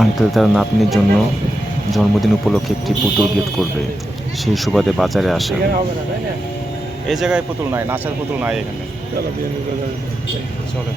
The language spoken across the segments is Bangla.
আঙ্কেল তার নাতনির জন্য জন্মদিন উপলক্ষে একটি পুতুল গিফট করবে। সেই সুবাদে বাজারে না এই জায়গায় পুতুল নাই নাচার পুতুল নাই এখানে। চলো।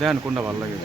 দেন কোনটা ভালো লাগে?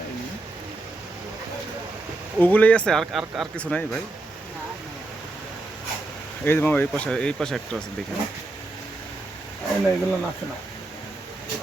ওগুলোই আছে আর আর কিছু নাই ভাই। এই যে মামা এই পাশে এই পাশে একটা আছে দেখে। এই না এগুলো নাচে না।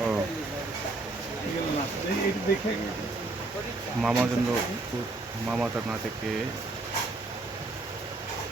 ও। মামার জন্য মামা তার না থেকে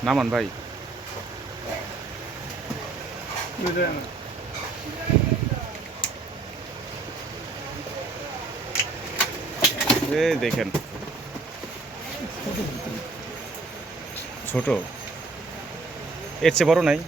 নামান ভাই। দেখেন। ছোট? এর চেয়ে বড় নাই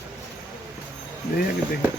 দেখে আগে দেখে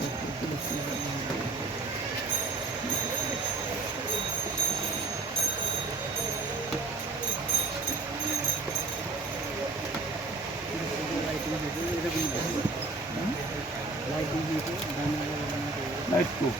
লাইট প্রুফ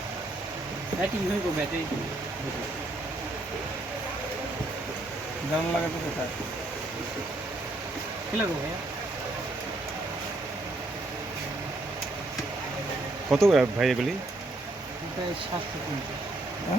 গান লাগাতে কোথায় কত ভাই এগুলি?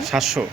সাতশো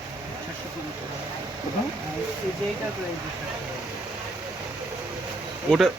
ওটা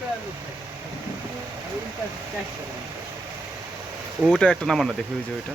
ওটা একটা নামান না দেখি ওই যে ওইটা।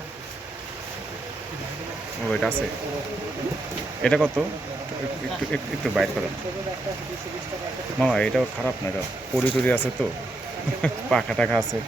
ও এটা আছে। এটা কত? একটু একটু একটু- একটু বাইর করো। মামা এটাও খারাপ না এটা পরি টরি আছে তো। পাখা টাকা আছে।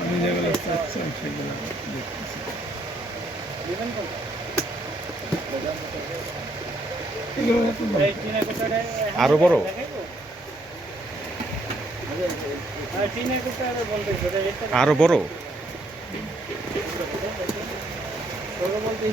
আমি যেগুলো সেগুলো দেখতেছি। আরও বড় আরও বড়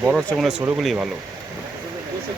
বড় হচ্ছে মনে হয় ছোটগুলি ভালো হুম, এটা একটা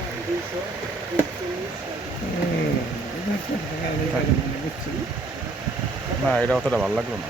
টাকা দিয়ে বুঝছি। না এটা অতটা ভালো লাগল না।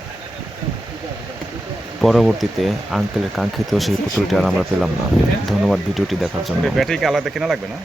পরবর্তীতে আঙ্কেলের কাঙ্ক্ষিত সেই পুতুলটি আর আমরা পেলাম না। ধন্যবাদ ভিডিওটি দেখার জন্য। ব্যাটারি কি আলাদা কেনা লাগবে না?